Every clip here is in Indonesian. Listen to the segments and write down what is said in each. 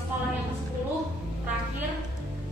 sekolah yang ke-10 terakhir.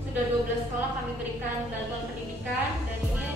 Sudah 12 sekolah kami berikan bantuan pendidikan. Dan ini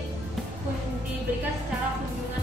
diberikan secara kunjungan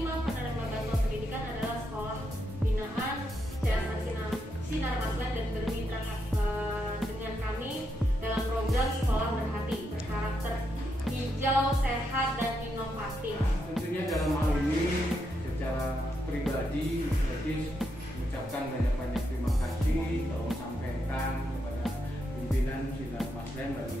jadi mengucapkan banyak-banyak terima kasih kalau sampaikan kepada pimpinan Sinar Maslen bagi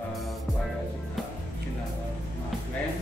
eh, kepada Sinar- Maslen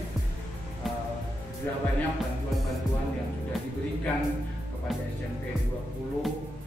eh, sudah banyak bantuan-bantuan yang sudah diberikan kepada SMP 20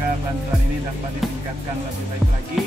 semoga bantuan ini dapat ditingkatkan lebih baik lagi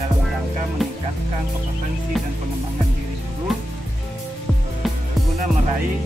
dalam rangka meningkatkan kompetensi dan pengembangan diri guru eh, guna meraih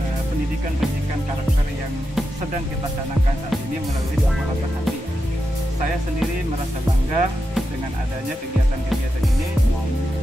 eh, pendidikan-pendidikan karakter yang sedang kita canangkan saat ini melalui sekolah berhati. Saya sendiri merasa bangga dengan adanya kegiatan-kegiatan ini.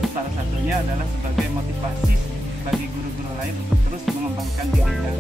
Salah satunya adalah sebagai motivasi bagi guru-guru lain untuk terus mengembangkan dirinya